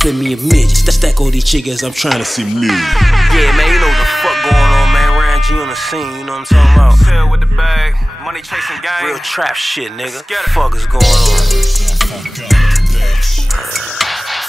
flip me a midget. Stack, stack all these chickens, I'm trying to see me. Yeah, man, you know what the fuck going on, man. Ryan Gee on the scene, you know what I'm talking about? CelWitDaBag, money chasing gang. Real trap shit, nigga. Let's get it. Fuck is going on?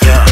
Yeah.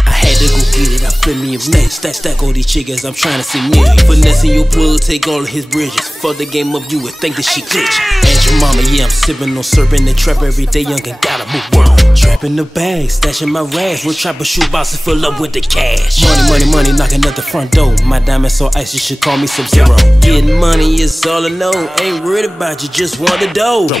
I had to go get it, I flip me a midget. Stack, stack all these chickens, I'm trying to see me. Finessing your plug, take all of his bridges. For the game up, you would think that she glitch. And your mama, yeah, I'm sipping on in the trap every day, young and gotta move on. Trapping the bag, stashing my rags. Real trapper shoe boxes full up with the cash. Money, money, money, knocking at the front door. My diamond so ice, you should call me Sub Zero. Getting money is all I know. Ain't worried about you, just want the dough. Drop,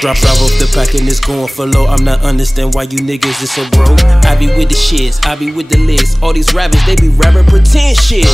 drop, drop off the pack and it's going for low. I'm not understand why you niggas is so broke. I be with the shits, I be with the list. All these rappers, they be rapping pretend shit.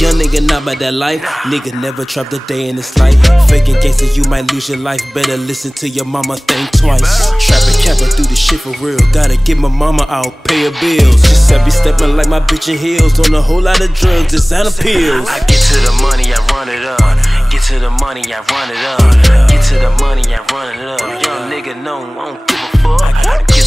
Young nigga not by that life. Nigga never trapped a day in his life. Faking gangster, you might lose your life. Better listen to your mama think twice. Trapping, capping through the shit for real. Gotta get my mama out, pay her bills. She said be stepping like my bitch in heels. On a whole lot of drugs, designer pills. I get to the money, I run it up. Get to the money, I run it up. Get to the money, I run it up. Young nigga, no, I don't give a fuck. Get to the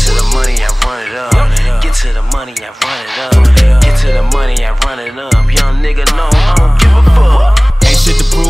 nigga, no,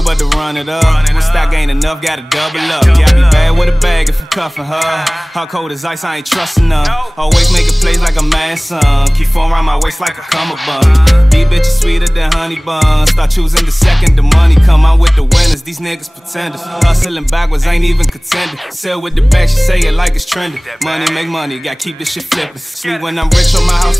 but to run it up. When stock ain't enough, gotta double up. Yeah, I be bad with a bag if I'm cuffing her. Her cold as ice, I ain't trusting her. Always making plays like a mad son. Keep phone around my waist like a cum bun. These bitches sweeter than honey buns. Start choosing the second the money come out with the winners. These niggas pretenders. Hustling backwards, ain't even contending. CelWitDaBag, she say it like it's trending. Money make money, gotta keep this shit flipping. Sleep when I'm rich on my house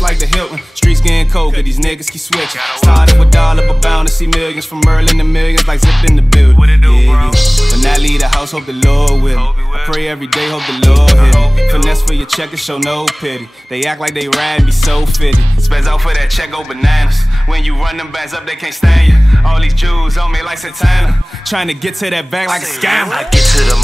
like the Hilton. Streets getting cold, cause these niggas keep switching. Started with dollar, but bound to see millions from Merlin to millions like zip in the building. Yeah, yeah. When I leave the house, hope the Lord will. I pray every day, hope the Lord hear me. Finesse for your check and show no pity. They act like they ride me so fitty. Spends out for that check, go bananas. When you run them bands up, they can't stand you. All these Jews on me like Santana. Trying to get to that bag like a scammer. I get to the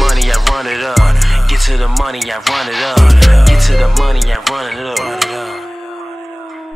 money, I run it up. Get to the money, I run it up. Get to the money, I run it up.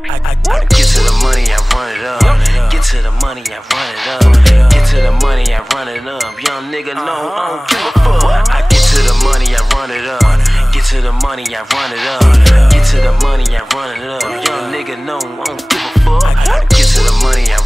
I, I, I get to the money, I run it up. Get to the money, I run it up. Get to the money, I run it up. Young nigga, no, I don't give a fuck. I get to the money, I run it up. Get to the money, I run it up. Get to the money, I run it up. Young nigga, no, I don't give a fuck. Get to the money, I